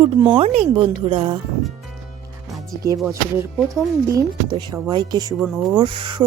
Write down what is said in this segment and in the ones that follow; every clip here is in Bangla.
গুড মর্নিং বন্ধুরা। আজকে বছরের প্রথম দিন, তো সবাইকে শুভ নববর্ষ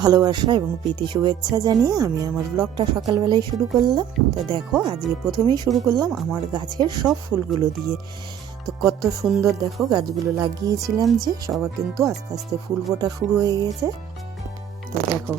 ভালোবাসা এবং প্রীতি শুভেচ্ছা জানিয়ে আমি আমার ব্লগটা সকালবেলায় শুরু করলাম। তো দেখো, আজকে প্রথমেই শুরু করলাম আমার গাছের সব ফুলগুলো দিয়ে। তো কত সুন্দর দেখো, গাছগুলো লাগিয়েছিলাম যে, সবার কিন্তু আস্তে আস্তে ফুল ফোটা শুরু হয়ে গেছে। তো দেখো,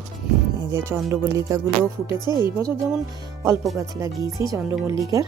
এই যে চন্দ্রমল্লিকাগুলোও ফুটেছে। এই বছর যেমন অল্প গাছ লাগিয়েছি, চন্দ্রমল্লিকার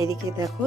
এদিকে দেখো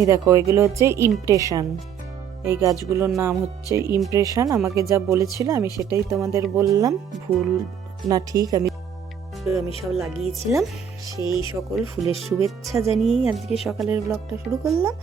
এই দেখো, এগুলো হচ্ছে ইমপ্রেশন এই গাছগুলোর নাম হচ্ছে ইমপ্রেশন আমাকে যা বলেছিল আমি সেটাই তোমাদের বললাম। ভুল না ঠিক, আমি আমি সব লাগিয়েছিলাম। সেই সকল ফুলের শুভেচ্ছা জানিয়েই আজকে সকালের ব্লগটা শুরু করলাম।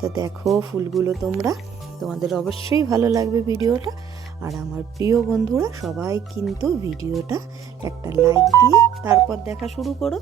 তো দেখো, ফুলগুলো তোমরা, তোমাদের অবশ্যই ভালো লাগবে ভিডিওটা। আর আমার প্রিয় বন্ধুরা, সবাই কিন্তু ভিডিওটা একটা লাইক দিয়ে তারপর দেখা শুরু করো।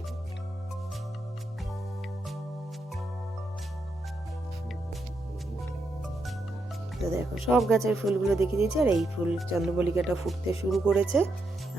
তো দেখো, সব গাছের ফুলগুলো দেখে দিয়েছি, আর এই ফুল চন্দ্রমল্লিকাটা ফুটতে শুরু করেছে।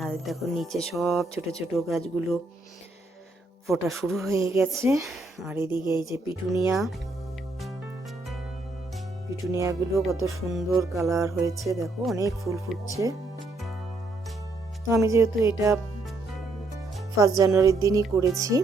আর দেখো, নিচে সব ছোট ছোট গাছগুলো ফোটা শুরু হয়ে গেছে। আর এদিকে এই যে পিটুনিয়া, পিটুনিয়াগুলো কত সুন্দর কালার হয়েছে, দেখো, অনেক ফুল ফুটছে। তো আমি যেহেতু এটা ফার্স্ট জানুয়ারির দিনই করেছি,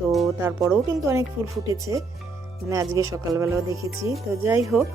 তো তারপরেও কিন্তু অনেক ফুল ফুটেছে। মানে আজকে সকালবেলাও দেখেছি। তো যাই হোক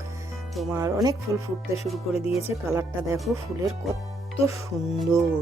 তোমার অনেক ফুল ফুটতে শুরু করে দিয়েছে। কালারটা দেখো, ফুলের কত সুন্দর।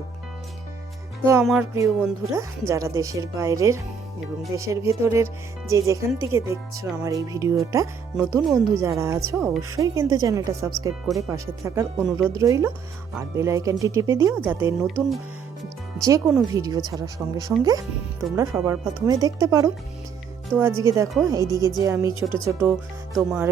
তো আমার প্রিয় বন্ধুরা, যারা দেশের বাইরের এবং দেশের ভেতরের যে যেখান থেকে দেখছ আমার এই ভিডিওটা, নতুন বন্ধু যারা আছো, অবশ্যই কিন্তু চ্যানেলটা সাবস্ক্রাইব করে পাশে থাকার অনুরোধ রইল। আর বেল আইকনটি টিপে দিও, যাতে নতুন যে কোনো ভিডিও ছাড়ার সঙ্গে সঙ্গে তোমরা সবার প্রথমে দেখতে পারো। তো আজকে দেখো, এইদিকে যে আমি ছোট ছোট তোমার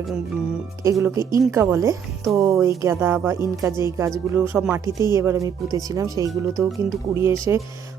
এগুলোকে ইনকা বলে, তো এই গাঁদা বা ইনকা যেই গাছগুলো সব মাটিতেই এবার আমি পুঁতেছিলাম, সেইগুলোতেও কিন্তু কুড়িয়ে এসে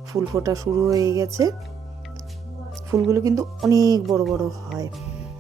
ফুল ফোটা শুরু হয়ে গেছে। ফুলগুলো কিন্তু অনেক বড় বড় হয়।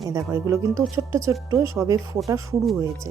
এই দেখো, এগুলো কিন্তু ছোট্ট ছোট্ট সবে ফোটা শুরু হয়েছে।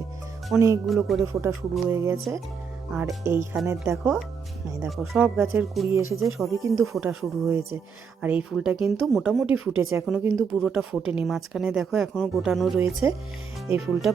অনেকগুলো করে ফোটা শুরু হয়ে গেছে। আর এইখানের দেখো, এই দেখো, সব গাছের কুড়ি এসেছে, সবই কিন্তু ফোটা শুরু হয়েছে। আর এই ফুলটা কিন্তু মোটামুটি ফুটেছে এখনও কিন্তু পুরোটা ফোটেনি। মাঝখানে দেখো এখনও গোটানো রয়েছে। এই ফুলটা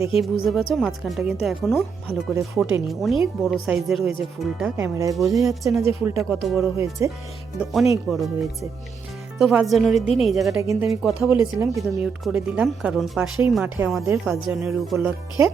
দেখেই বুঝতে পারছ, মাঝখানটা কিন্তু এখনও ভালো করে ফোটেনি। অনেক বড় সাইজের হয়েছে ফুলটা, ক্যামেরায় বোঝা যাচ্ছে না যে ফুলটা কত বড় হয়েছে, কিন্তু অনেক বড় হয়েছে। তো ফার্স্ট জানুয়ারির দিন এই জায়গাটা কিন্তু আমি কথা বলেছিলাম, কিন্তু মিউট করে দিলাম, কারণ পাশেই মাঠে আমাদের ফার্স্ট জানুয়ারি উপলক্ষে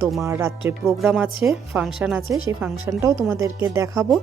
তোমার রাত্রে প্রোগ্রাম আছে ফাংশান আছে, সেই ফাংশানটাও তোমাদেরকে দেখাবো।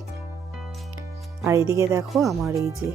আর এদিকে দেখো আমার এই যে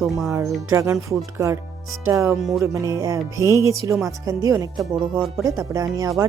তোমার ড্রাগন ফ্রুট গাছটা মোড়ে মানে ভেঙে গেছিল মাঝখান দিয়ে, অনেকটা বড় হওয়ার পরে, তারপরে আমি আবার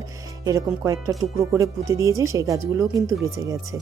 এরকম কয়েকটা টুকরো করে পুঁতে দিয়েছি, সেই গাছগুলোও কিন্তু বেঁচে গেছে।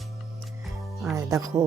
আর দেখো,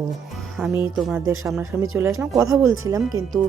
আমি তোমাদের সামনাসামনি চলে আসলাম, কথা বলছিলাম, কিন্তু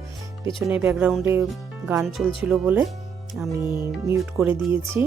পেছনে ব্যাকগ্রাউন্ডে গান চলছিল বলে আমি মিউট করে দিয়েছি।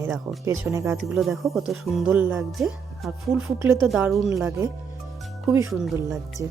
এই দেখো পেছনে গাছগুলো দেখো কত সুন্দর লাগছে। আর ফুল ফুটলে তো দারুণ লাগে খুবই সুন্দর লাগছে।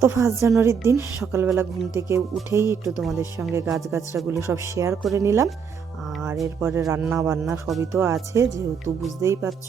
তো ফার্স্ট জানুয়ারির দিন সকালবেলা ঘুম থেকে উঠেই একটু তোমাদের সঙ্গে গাছ গাছরাগুলো সব শেয়ার করে নিলাম। আর এরপরে রান্না বান্না সবই তো আছে যেহেতু বুঝতেই পারছ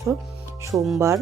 সোমবার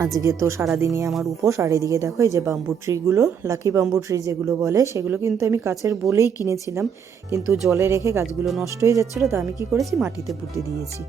আজকে তো সারাদিনই আমার উপোস, আর এদিকে দেখো এই যে বাম্বু ট্রিগুলো লাকি বাম্বু ট্রি যেগুলো বলে, সেগুলো কিন্তু আমি কাছের বলেই কিনেছিলাম, কিন্তু জলে রেখে গাছগুলো নষ্ট হয়ে যাচ্ছিল, তো আমি কি করেছি? মাটিতে পুঁতে দিয়েছি।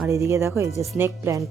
আর এদিকে দেখো এই যে স্নেক প্ল্যান্ট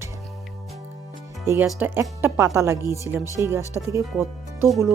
এই গাছটা একটা পাতা লাগিয়েছিলাম, সেই গাছটা থেকে কতগুলো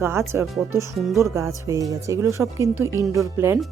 গাছ আর কত সুন্দর গাছ হয়ে গেছে। এগুলো সব কিন্তু ইনডোর প্ল্যান্ট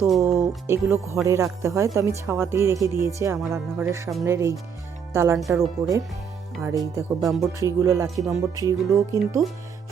তো এগুলো ঘরে রাখতে হয়। তো আমি ছাওয়াতেই রেখে দিয়েছি আমার রান্নাঘরের সামনের এই দালানটার ওপরে আর এই দেখো ব্যাম্বো ট্রিগুলো লাকি ব্যাম্বো ট্রিগুলোও কিন্তু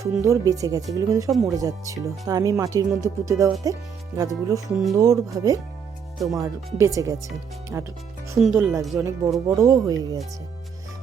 সুন্দর বেঁচে গেছে, এগুলো কিন্তু সব মরে যাচ্ছিল। তা আমি মাটির মধ্যে পুঁতে দেওয়াতে গাছগুলো সুন্দরভাবে তোমার বেঁচে গেছে আর সুন্দর লাগছে, অনেক বড় বড়ও হয়ে গেছে।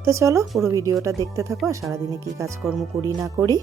তো চলো পুরো ভিডিওটা দেখতে থাকো আর সারাদিনে কী কাজকর্ম করি না করি।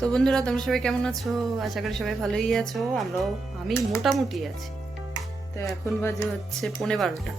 তো বন্ধুরা, তোমরা সবাই কেমন আছো? আশা করি সবাই ভালোই আছো, আমরাও, আমি মোটামুটি আছি। তো এখন বাজে হচ্ছে পৌনে বারোটা।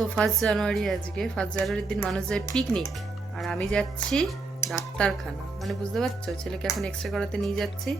তো ফার্স্ট জানুয়ারি আজকে। ফার্স্ট জানুয়ারির দিন মানুষ যায় পিকনিক আর আমি যাচ্ছি ডাক্তারখানা। মানে বুঝতে পারছ? ছেলেকে এখন এক্স রে করাতে নিয়ে যাচ্ছি।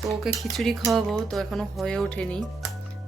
তো ওকে খিচুড়ি খাওয়াবো, তো এখনও হয়ে ওঠেনি।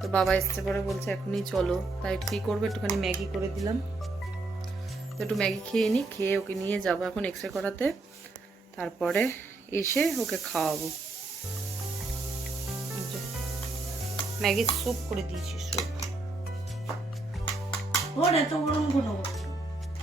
তো বাবা এসছে পরে বলছে, এখনই চলো। তাই কী করব? একটুখানি ম্যাগি করে দিলাম। তো একটু ম্যাগি খেয়ে নিই খেয়ে ওকে নিয়ে যাব এখন এক্স রে করাতে। তারপরে এসে ওকে খাওয়াবো। ম্যাগি স্যুপ করে দিয়েছি স্যুপ। ওর এত গরম কোনো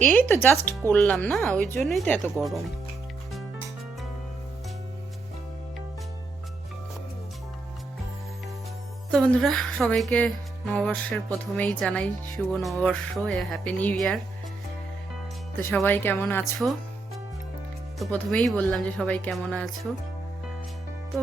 এই তো জাস্ট করলাম না ওই জন্যই তো এত গরম। তো বন্ধুরা সবাইকে নববর্ষের প্রথমেই জানাই শুভ নববর্ষ এ হ্যাপি নিউ ইয়ার তো সবাই কেমন আছো? তো প্রথমেই বললাম যে সবাই কেমন আছো। তো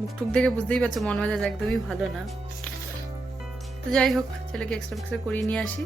মুখ টুক দেখে বুঝতেই পারছ, মন মেজাজ একদমই ভালো না। তো যাই হোক, ছেলেকে এক্সট্রা এক্সট্রা করিয়ে নিয়ে আসি।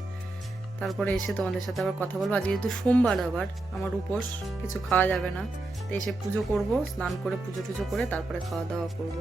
তারপরে এসে তোমাদের সাথে আবার কথা বলব। আজ যেহেতু সোমবার আবার, আমার উপোস, কিছু খাওয়া যাবে না। তো এসে পুজো করব, স্নান করে, পুজো টুজো করে, তারপরে খাওয়া দাওয়া করব।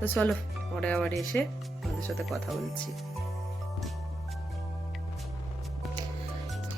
তো চলো, পরে আবার এসে তোমাদের সাথে কথা বলছি।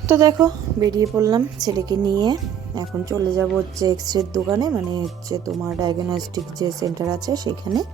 তো দেখো, বেরিয়ে পড়লাম ছেলেকে নিয়ে। এখন চলে যাব হচ্ছে এক্স রের দোকানে মানে হচ্ছে তোমার ডায়াগনস্টিক যে সেন্টার আছে সেখানে।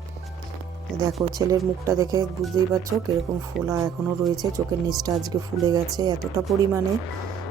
দেখো, ছেলের মুখটা দেখে বুঝতেই পারছ কীরকম ফোলা এখনও রয়েছে। চোখের নিচটা আজকে ফুলে গেছে এতটা পরিমাণে।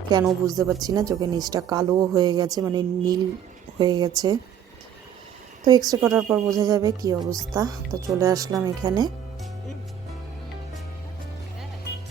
কেন বুঝতে পারছি না, চোখের নিচটা কালো হয়ে গেছে মানে নীল হয়ে গেছে। তো এক্স রে করার পর বোঝা যাবে কি অবস্থা। তো চলে আসলাম এখানে।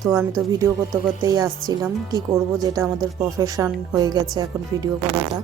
তো আমি তো ভিডিও করতে করতেই আসছিলাম। কি করব যেটা আমাদের প্রফেশন হয়ে গেছে এখন ভিডিও করাটা।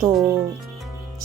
তো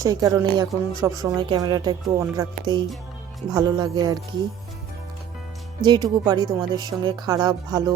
সেই কারণেই এখন সব সময় ক্যামেরাটা একটু অন রাখতেই ভালো লাগে আর কি। যেইটুকু পারি তোমাদের সঙ্গে খারাপ, ভালো,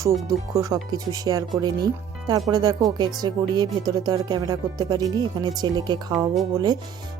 সুখ, দুঃখ সব কিছু শেয়ার করে নিই। তারপরে দেখো, ওকে এক্স রে করিয়ে ভেতরে তো আর ক্যামেরা করতে পারিনি। এখানে ছেলেকে খাওয়াবো বলে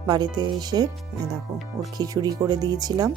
বাড়িতে এসে দেখো, ওর খিচুড়ি করে দিয়েছিলাম।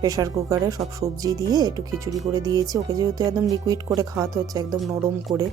প্রেশার কুকারে সব সবজি দিয়ে একটু খিচুড়ি করে দিয়েছি। ওকে যেহেতু একদম লিকুইড করে খাওয়াতে হচ্ছে, একদম নরম করে।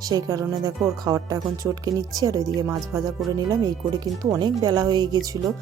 সেই কারণে দেখো ওর খাবারটা এখন চটকে নিচ্ছি আর ওইদিকে মাছ ভাজা করে নিলাম। এই করে কিন্তু অনেক বেলা হয়ে গেছিল।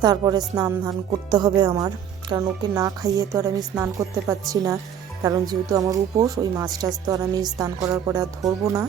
তারপরে স্নান ধান করতে হবে আমার। কারণ ওকে না খাইয়ে তো আর আমি স্নান করতে পারছি না। কারণ যেহেতু আমার উপোস, ওই মাছ টাছ তো আর আমি স্নান করার পরে আর ধরবো না।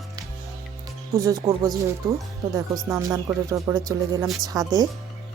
পুজো করব যেহেতু। তো দেখো স্নান দান করে তারপরে চলে গেলাম ছাদে।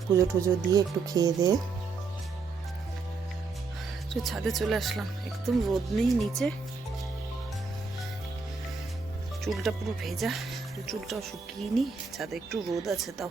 পুজো টুজো দিয়ে একটু খেয়ে দিয়ে একটু ছাদে চলে আসলাম। একদম রোদ নেই নিচে। চুলটা পুরো ভেজা চুলটাও শুকিয়ে নি। ছাদে একটু রোদ আছে তাও।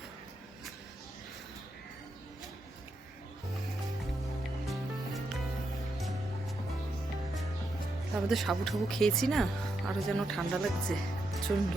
তারপরে সাবু ঠাবু খেয়েছি না, আরও যেন ঠান্ডা লাগছে প্রচণ্ড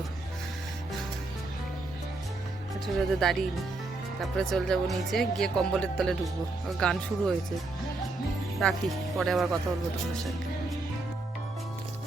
একটু রোদে দাঁড়িয়ে। তারপরে চলে যাব নিচে, গিয়ে কম্বলের তলে ঢুকবো। গান শুরু হয়েছে। রাখি, পরে আবার কথা বলব তোমাদের সাথে।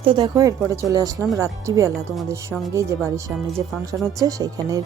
তো দেখো, এরপরে চলে আসলাম রাত্রিবেলা তোমাদের সঙ্গে, যে বাড়ির সামনে যে ফাংশন হচ্ছে, সেইখানের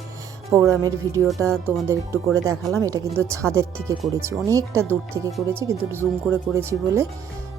প্রোগ্রামের ভিডিওটা তোমাদের একটু করে দেখালাম। এটা কিন্তু ছাদের থেকে করেছি, অনেকটা দূর থেকে করেছি, কিন্তু জুম করে করেছি বলে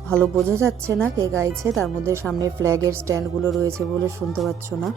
ভালো বোঝা যাচ্ছে না কে গাইছে। তার মধ্যে সামনে ফ্ল্যাগের স্ট্যান্ডগুলো রয়েছে বলে শুনতে পাচ্ছ না।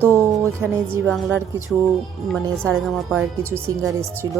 তো এখানে জি বাংলার কিছু মানে সারেগামা পায়ের কিছু সিঙ্গার এসছিল।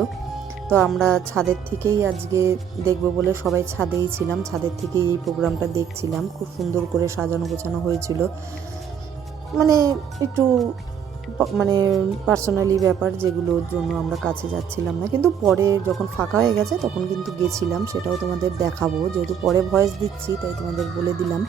তো আমরা ছাদের থেকেই আজকে দেখব বলে সবাই ছাদেই ছিলাম। ছাদের থেকেই এই প্রোগ্রামটা দেখছিলাম। খুব সুন্দর করে সাজানো গোছানো হয়েছিল। মানে একটু মানে পার্সোনালি ব্যাপার যেগুলোর জন্য আমরা কাছে যাচ্ছিলাম না। কিন্তু পরে যখন ফাঁকা হয়ে গেছে, তখন কিন্তু গেছিলাম। সেটাও তোমাদের দেখাবো। যেহেতু পরে ভয়েস দিচ্ছি, তাই তোমাদের বলে দিলাম।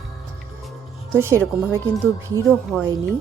তো সেরকমভাবে কিন্তু ভিড়ও হয়নি।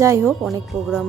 যাই হোক, অনেক প্রোগ্রাম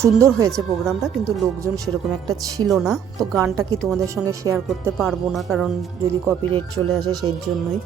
সুন্দর হয়েছে প্রোগ্রামটা কিন্তু লোকজন সেরকম একটা ছিল না। তো গানটা কি তোমাদের সঙ্গে শেয়ার করতে পারব না? কারণ যদি কপিরাইট চলে আসে সেই জন্যই।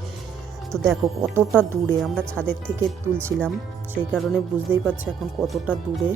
তো দেখো, কতটা দূরে, আমরা ছাদের থেকে তুলছিলাম, সেই কারণে বুঝতেই পারছ এখন কতটা দূরে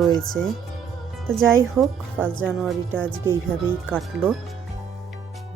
রয়েছে। তো যাই হোক ফার্স্ট জানুয়ারিটা আজকে এইভাবেই কাটলো।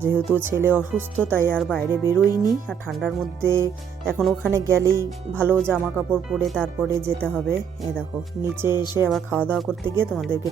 যেহেতু ছেলে অসুস্থ, তাই আর বাইরে বেরোইনি আর ঠান্ডার মধ্যে এখন ওখানে গেলেই ভালো জামা কাপড় পরে তারপরে যেতে হবে। এ দেখো, নিচে এসে আবার খাওয়া দাওয়া করতে গিয়ে তোমাদেরকে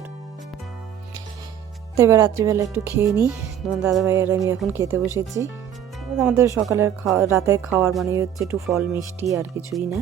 তো এবার রাত্রিবেলা একটু খেয়ে নিই। তোমার দাদাভাই আর আমি এখন খেতে বসেছি। আমাদের সকালের খাওয়া, রাতের খাওয়ার মানে হচ্ছে একটু ফল, মিষ্টি আর কিছুই না।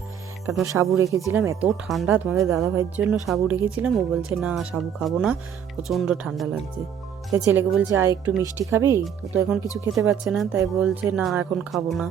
কারণ সাবু রেখেছিলাম, এত ঠান্ডা, তোমাদের দাদাভাইয়ের জন্য সাবু রেখেছিলাম, ও বলছে, না, সাবু খাব না। প্রচণ্ড ঠান্ডা লাগছে। তাই ছেলেকে বলছে, আয়, একটু মিষ্টি খাবি? ও তো এখন কিছু খেতে পারছে না, তাই বলছে, না, এখন খাব না।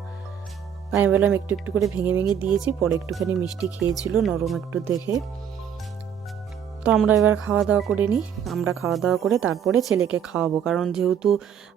আমি বললাম একটু একটু করে ভেঙে ভেঙে দিয়েছি, পরে একটুখানি মিষ্টি খেয়েছিল, নরম একটু দেখে। তো আমরা এবার খাওয়া দাওয়া করে নিই। আমরা খাওয়া দাওয়া করে তারপরে ছেলেকে খাওয়াবো। কারণ যেহেতু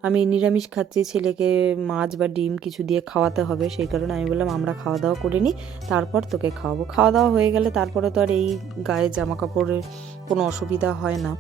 আমি নিরামিষ খাচ্ছি, ছেলেকে মাছ বা ডিম কিছু দিয়ে খাওয়াতে হবে, সেই কারণে আমি বললাম আমরা খাওয়া দাওয়া করে নিই, তারপর তোকে খাওয়াবো। খাওয়া দাওয়া হয়ে গেলে তারপরে তো আর এই গায়ে জামা কাপড়ের কোনো অসুবিধা হয় না।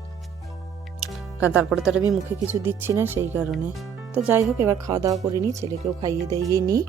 কারণ তারপরে তো আর আমি মুখে কিছু দিচ্ছি না, সেই কারণে। তো যাই হোক, এবার খাওয়া দাওয়া করে নিই, ছেলেকেও খাইয়ে দাইয়ে নিই।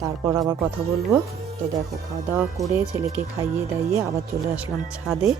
তারপর আবার কথা বলব। তো দেখো খাওয়া দাওয়া করে ছেলেকে খাইয়ে দাইয়ে আবার চলে আসলাম ছাদে।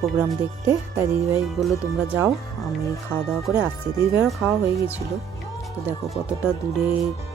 প্রোগ্রাম দেখতে তাই দিদিভাই বলল তোমরা যাও আমি খাওয়া দাওয়া করে আসছি দিদিভাইও খাওয়া হয়ে গেছিল তো দেখো কতটা দূরে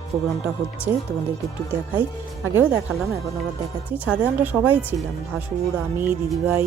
প্রোগ্রামটা হচ্ছে তোমাদেরকে একটু দেখাই আগেও দেখালাম এখন আবার দেখাচ্ছি ছাদে আমরা সবাই ছিলাম ভাসুর আমি দিদিভাই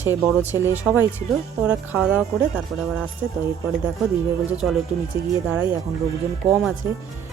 ছে, বড় ছেলে, সবাই ছিল। তো ওরা খাওয়া দাওয়া করে তারপরে আবার আসছে। তো এরপরে দেখো, দিদিভাই বলছে, চলো একটু নিচে গিয়ে দাঁড়াই, এখন লোকজন কম আছে।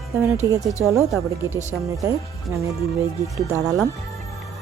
তো মানে ঠিক আছে, চলো। তারপরে গেটের সামনেটায় আমি দিদিভাই গিয়ে একটু দাঁড়ালাম।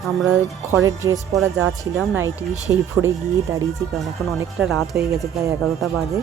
আমরা ঘরের ড্রেস পরা যা ছিলাম নাইটি সেই পরে গিয়ে দাঁড়িয়েছি, কারণ এখন অনেকটা রাত হয়ে গেছে, প্রায় এগারোটা বাজে।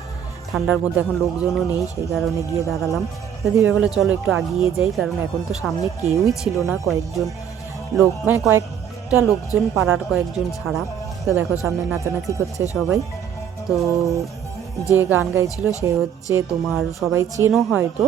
ঠান্ডার মধ্যে এখন লোকজনও নেই, সেই কারণে গিয়ে দাঁড়ালাম। তো দিদিভাই বলে চলো একটু আগিয়ে যাই, কারণ এখন তো সামনে কেউই ছিল না, কয়েকজন লোক মানে কয়েকটা লোকজন পাড়ার কয়েকজন ছাড়া। তো দেখো সামনে নাচানাচি করছে সবাই। তো যে গান গাইছিল সে হচ্ছে তোমার, সবাই চেনো হয়তো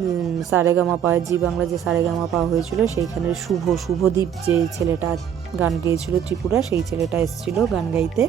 উম, সারেগামা পা জি বাংলা যে সারেগামা পা হয়েছিল সেইখানে শুভ শুভদীপ যে ছেলেটা গান গেয়েছিল ত্রিপুরা সেই ছেলেটা এসেছিল গান গাইতে।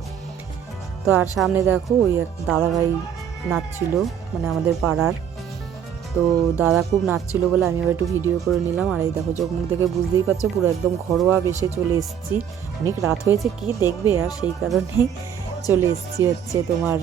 তো আর সামনে দেখো ওই এক দাদাভাই নাচছিল মানে আমাদের পাড়ার। তো দাদা খুব নাচছিল বলে আমি আবার একটু ভিডিও করে নিলাম। আর এই দেখো চোখ মুখ দেখে বুঝতেই পারছ পুরো একদম ঘরোয়া বেশে চলে এসেছি। অনেক রাত হয়েছে কি দেখবে? আর সেই কারণেই চলে এসেছি হচ্ছে তোমার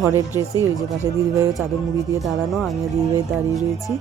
ঘরের ড্রেসেই ওই যে পাশে দিদিভাইও চাদর মুড়ি দিয়ে দাঁড়ানো, আমিও দিদিভাই দাঁড়িয়ে রয়েছি।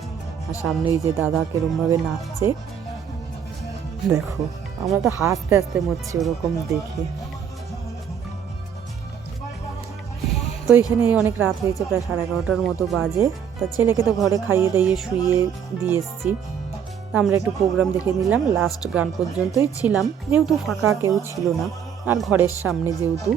আর সামনে এই যে দাদা কিরমভাবে নাচছে। দেখো, আমরা তো হাসতে হাসতে মরছি ওরকম দেখে। তো এখানে অনেক রাত হয়েছে, প্রায় সাড়ে এগারোটার মতো বাজে। তা ছেলেকে তো ঘরে খাইয়ে দাইয়ে শুয়ে দিয়ে এসেছি। আমরা একটু প্রোগ্রাম দেখে নিলাম লাস্ট গান পর্যন্তই ছিলাম। যেহেতু ফাঁকা কেউ ছিল না, আর ঘরের সামনে যেহেতু,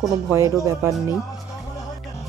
কোনো ভয়েরও ব্যাপার নেই।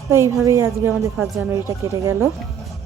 তো এইভাবেই আজকে আমাদের ফার্স্ট জানুয়ারিটা কেটে গেল।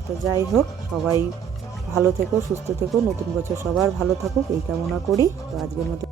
তো যাই হোক, সবাই ভালো থেকো, সুস্থ থেকো, নতুন বছর সবার ভালো থাকুক, এই কামনা করি। তো আজকের মতো